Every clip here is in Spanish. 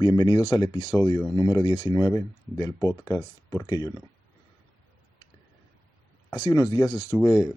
Bienvenidos al episodio número 19 del podcast ¿Por qué yo no? Hace unos días estuve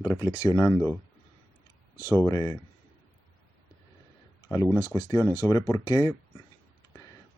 reflexionando sobre algunas cuestiones, sobre por qué,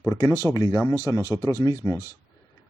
por qué nos obligamos a nosotros mismos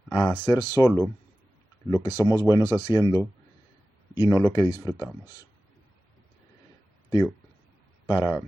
a hacer solo lo que somos buenos haciendo y no lo que disfrutamos. Digo, para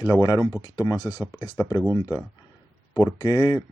elaborar un poquito más esta pregunta. ¿Por qué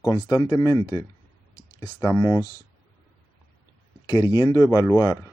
constantemente estamos queriendo evaluar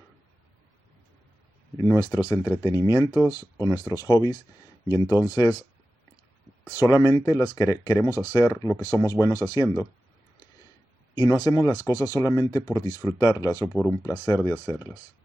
nuestros entretenimientos o nuestros hobbies y entonces solamente las queremos hacer lo que somos buenos haciendo y no hacemos las cosas solamente por disfrutarlas o por un placer de hacerlas?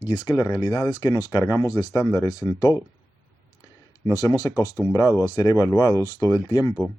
Y es que la realidad es que nos cargamos de estándares en todo. Nos hemos acostumbrado a ser evaluados todo el tiempo,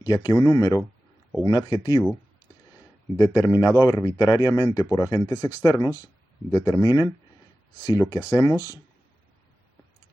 y a que un número o un adjetivo, determinado arbitrariamente por agentes externos, determinen si lo que hacemos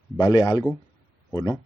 vale algo o no.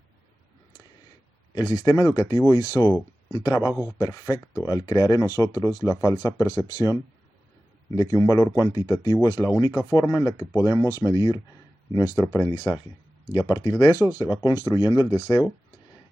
El sistema educativo hizo un trabajo perfecto al crear en nosotros la falsa percepción de que un valor cuantitativo es la única forma en la que podemos medir nuestro aprendizaje. Y a partir de eso se va construyendo el deseo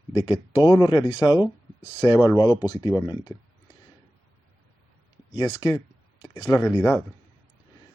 de que todo lo realizado sea evaluado positivamente. Y es que es la realidad.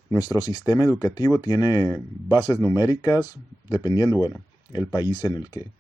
Nuestro sistema educativo tiene bases numéricas dependiendo, bueno, el país en el que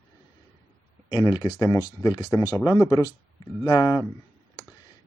en el que estemos del que estemos hablando, pero la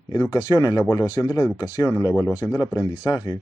educación, en la evaluación de la educación, o la evaluación del aprendizaje,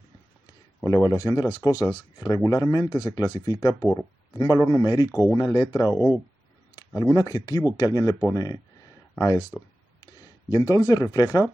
o la evaluación de las cosas, regularmente se clasifica por un valor numérico, una letra o algún adjetivo que alguien le pone a esto. Y entonces refleja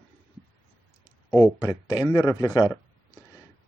o pretende reflejar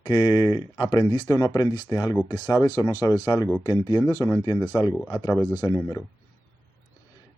que aprendiste o no aprendiste algo, que sabes o no sabes algo, que entiendes o no entiendes algo a través de ese número.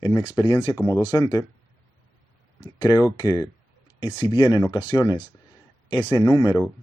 En mi experiencia como docente, creo que si bien en ocasiones ese número,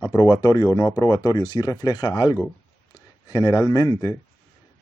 aprobatorio o no aprobatorio, sí refleja algo, generalmente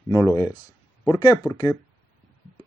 no lo es. ¿Por qué? Porque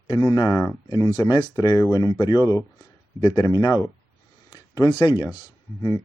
en, una, en un semestre o en un periodo determinado, tú enseñas,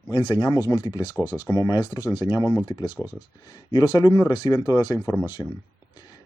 enseñamos múltiples cosas, como maestros enseñamos múltiples cosas, y los alumnos reciben toda esa información.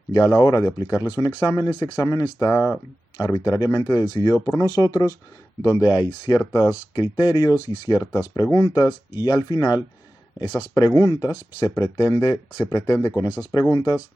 Ya a la hora de aplicarles un examen, ese examen está arbitrariamente decidido por nosotros, donde hay ciertos criterios y ciertas preguntas, y al final esas preguntas se pretende, se pretende con esas preguntas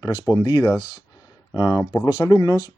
respondidas ah, por los alumnos,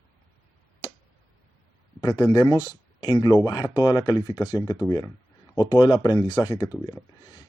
pretendemos englobar toda la calificación que tuvieron o todo el aprendizaje que tuvieron.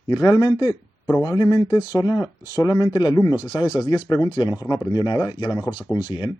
Y realmente probablemente solamente el alumno se sabe esas 10 preguntas y a lo mejor no aprendió nada y a lo mejor sacó un 100.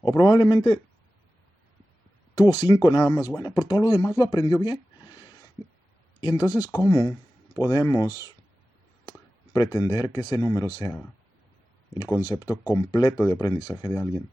O probablemente tuvo 5 nada más bueno, pero todo lo demás lo aprendió bien. Y entonces, ¿cómo podemos pretender que ese número sea el concepto completo de aprendizaje de alguien?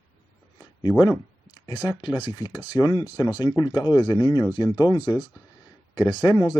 Y bueno, esa clasificación se nos ha inculcado desde niños y entonces crecemos,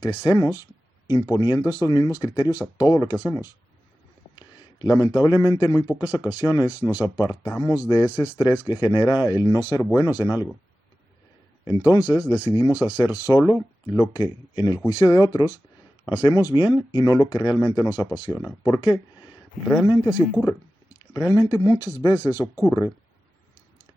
crecemos imponiendo estos mismos criterios a todo lo que hacemos. Lamentablemente en muy pocas ocasiones nos apartamos de ese estrés que genera el no ser buenos en algo. Entonces decidimos hacer solo lo que, en el juicio de otros, hacemos bien y no lo que realmente nos apasiona. ¿Por qué? Realmente así ocurre. Realmente muchas veces ocurre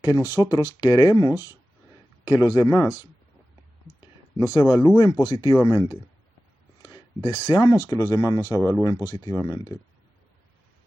que nosotros queremos que los demás nos evalúen positivamente. Deseamos que los demás nos evalúen positivamente.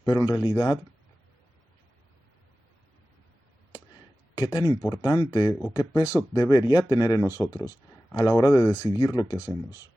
Pero en realidad, ¿qué tan importante o qué peso debería tener en nosotros a la hora de decidir lo que hacemos?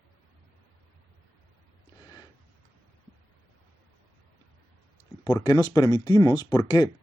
¿Por qué nos permitimos? ¿Por qué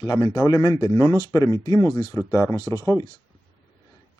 lamentablemente no nos permitimos disfrutar nuestros hobbies?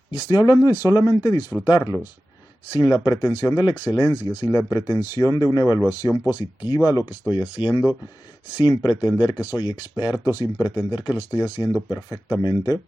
Y estoy hablando de solamente disfrutarlos sin la pretensión de la excelencia, sin la pretensión de una evaluación positiva a lo que estoy haciendo, sin pretender que soy experto, sin pretender que lo estoy haciendo perfectamente,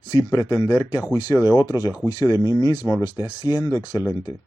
sin pretender que a juicio de otros y a juicio de mí mismo lo esté haciendo excelente.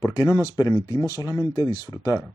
¿Por qué no nos permitimos solamente disfrutar?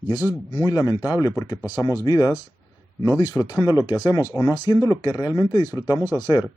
Y eso es muy lamentable porque pasamos vidas no disfrutando lo que hacemos o no haciendo lo que realmente disfrutamos hacer,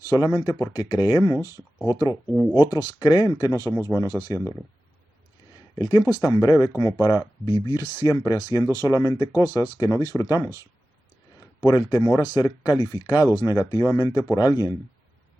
solamente porque creemos otro, u otros creen que no somos buenos haciéndolo. El tiempo es tan breve como para vivir siempre haciendo solamente cosas que no disfrutamos, por el temor a ser calificados negativamente por alguien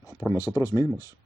o por nosotros mismos.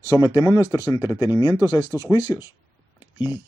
Sometemos nuestros entretenimientos a estos juicios y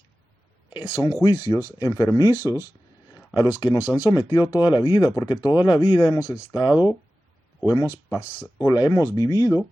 son juicios enfermizos a los que nos han sometido toda la vida, porque toda la vida hemos estado o, hemos o la hemos vivido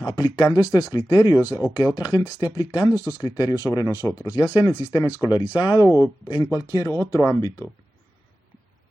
aplicando estos criterios o que otra gente esté aplicando estos criterios sobre nosotros, ya sea en el sistema escolarizado o en cualquier otro ámbito.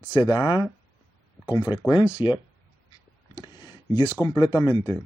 Se da con frecuencia y es completamente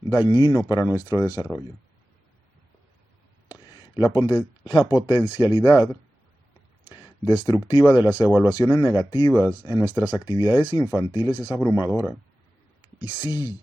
dañino para nuestro desarrollo. La, la potencialidad destructiva de las evaluaciones negativas en nuestras actividades infantiles es abrumadora. Y sí,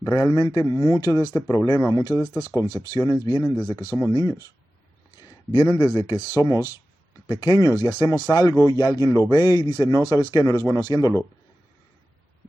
realmente mucho de este problema, muchas de estas concepciones vienen desde que somos niños. Vienen desde que somos pequeños y hacemos algo y alguien lo ve y dice, no, ¿sabes qué? No eres bueno haciéndolo.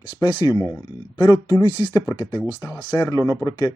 Es pésimo, pero tú lo hiciste porque te gustaba hacerlo, no porque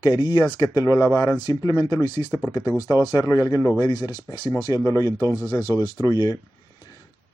querías que te lo alabaran, simplemente lo hiciste porque te gustaba hacerlo y alguien lo ve y dice eres pésimo haciéndolo y entonces eso destruye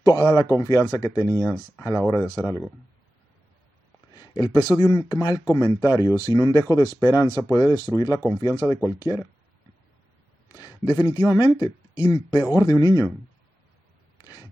toda la confianza que tenías a la hora de hacer algo. El peso de un mal comentario sin un dejo de esperanza puede destruir la confianza de cualquiera. Definitivamente, y peor de un niño.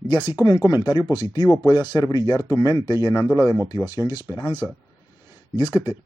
Y así como un comentario positivo puede hacer brillar tu mente llenándola de motivación y esperanza. Y es que te,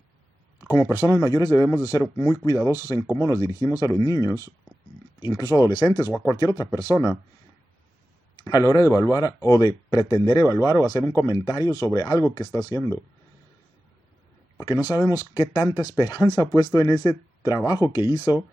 como personas mayores debemos de ser muy cuidadosos en cómo nos dirigimos a los niños, incluso adolescentes o a cualquier otra persona, a la hora de evaluar o de pretender evaluar o hacer un comentario sobre algo que está haciendo. Porque no sabemos qué tanta esperanza ha puesto en ese trabajo que hizo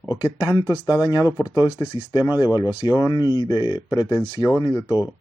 o qué tanto está dañado por todo este sistema de evaluación y de pretensión y de todo.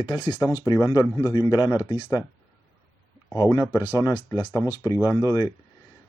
Qué tal si estamos privando al mundo de un gran artista? O a una persona la estamos privando de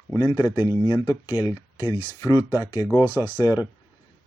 un entretenimiento que, el, que disfruta, que goza hacer,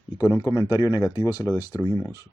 y con un comentario negativo se lo destruimos.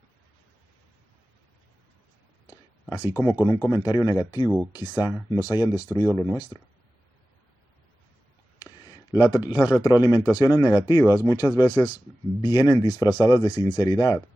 Así como con un comentario negativo quizá nos hayan destruido lo nuestro. las retroalimentaciones negativas muchas veces vienen disfrazadas de sinceridad.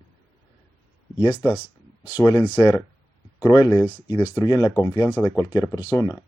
Y estas suelen ser crueles y destruyen la confianza de cualquier persona.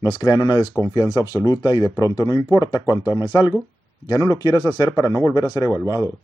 Nos crean una desconfianza absoluta y de pronto no importa cuánto ames algo, ya no lo quieras hacer para no volver a ser evaluado,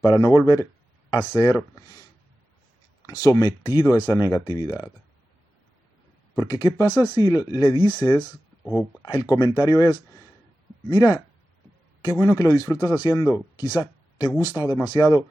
para no volver a ser sometido a esa negatividad. Porque ¿qué pasa si le dices, o el comentario es, mira, qué bueno que lo disfrutas haciendo, quizá te gusta demasiado,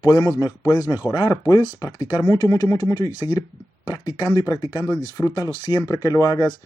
podemos, puedes mejorar, puedes practicar mucho, mucho, mucho, mucho y seguir practicando y practicando y disfrútalo siempre que lo hagas.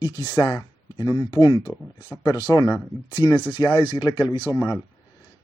Y quizá en un punto, esa persona, sin necesidad de decirle que lo hizo mal,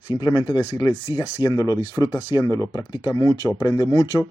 simplemente decirle, sigue haciéndolo, disfruta haciéndolo, practica mucho, aprende mucho,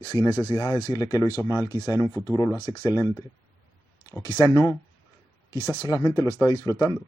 sin necesidad de decirle que lo hizo mal, quizá en un futuro lo hace excelente. O quizá no, quizá solamente lo está disfrutando.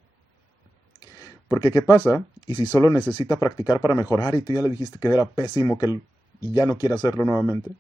Porque ¿qué pasa? Y si solo necesita practicar para mejorar y tú ya le dijiste que era pésimo que y ya no quiere hacerlo nuevamente.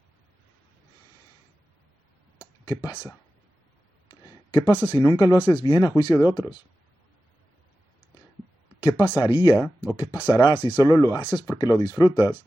¿Qué pasa? ¿Qué pasa si nunca lo haces bien a juicio de otros? ¿Qué pasaría o qué pasará si solo lo haces porque lo disfrutas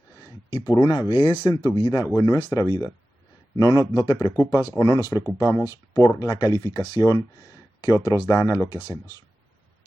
y por una vez en tu vida o en nuestra vida no, no, no te preocupas o no nos preocupamos por la calificación que otros dan a lo que hacemos?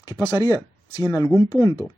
¿Qué pasaría? Si en algún punto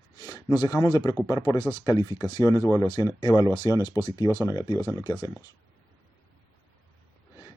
nos dejamos de preocupar por esas calificaciones o evaluaciones, positivas o negativas en lo que hacemos.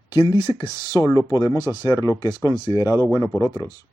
¿Quién dice que solo podemos hacer lo que es considerado bueno por otros?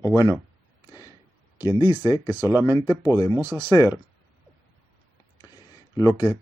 O bueno, ¿quién dice que solamente podemos hacer lo que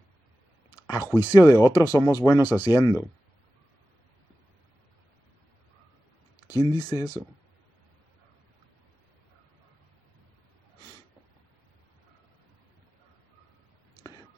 a juicio de otros somos buenos haciendo? ¿Quién dice eso?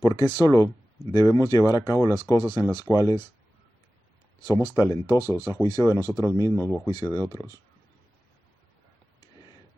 ¿Por qué solo debemos llevar a cabo las cosas en las cuales somos talentosos a juicio de nosotros mismos o a juicio de otros.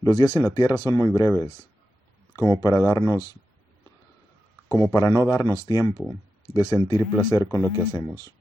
Los días en la tierra son muy breves, como para darnos, como para no darnos tiempo de sentir placer con lo que hacemos.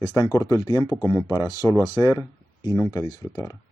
Es tan corto el tiempo como para solo hacer y nunca disfrutar.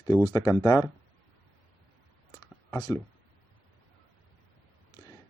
Si te gusta cantar, hazlo.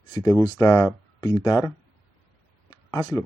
Si te gusta pintar, hazlo.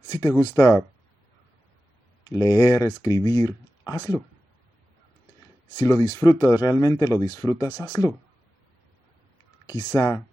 Si te gusta leer, escribir, hazlo. Si lo disfrutas, realmente lo disfrutas, hazlo. Quizá,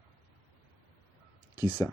quizá,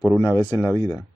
por una vez en la vida,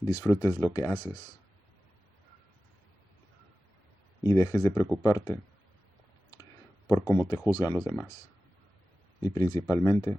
disfrutes lo que haces y dejes de preocuparte por cómo te juzgan los demás. Y principalmente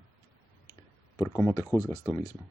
por cómo te juzgas tú mismo.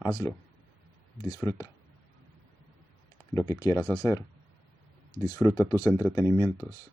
Hazlo, disfruta. Lo que quieras hacer, disfruta tus entretenimientos,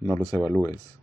no los evalúes,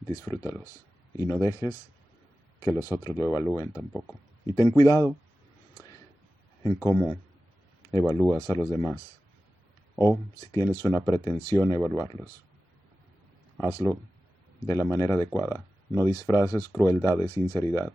disfrútalos. Y no dejes que los otros lo evalúen tampoco. Y ten cuidado en cómo evalúas a los demás o si tienes una pretensión evaluarlos. Hazlo de la manera adecuada, no disfraces crueldad de sinceridad.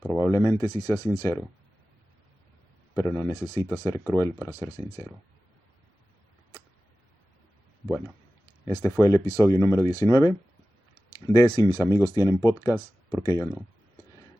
Probablemente sí seas sincero, pero no necesitas ser cruel para ser sincero. Bueno, este fue el episodio número 19 de Si mis amigos tienen podcast, porque yo no?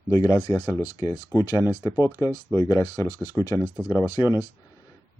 Doy gracias a los que escuchan este podcast, doy gracias a los que escuchan estas grabaciones,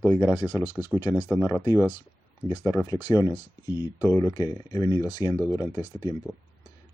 doy gracias a los que escuchan estas narrativas y estas reflexiones y todo lo que he venido haciendo durante este tiempo.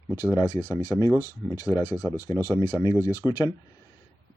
Muchas gracias a mis amigos, muchas gracias a los que no son mis amigos y escuchan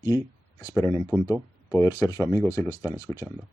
y espero en un punto poder ser su amigo si lo están escuchando.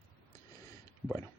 Bueno,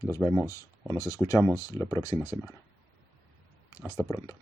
nos vemos o nos escuchamos la próxima semana. Hasta pronto.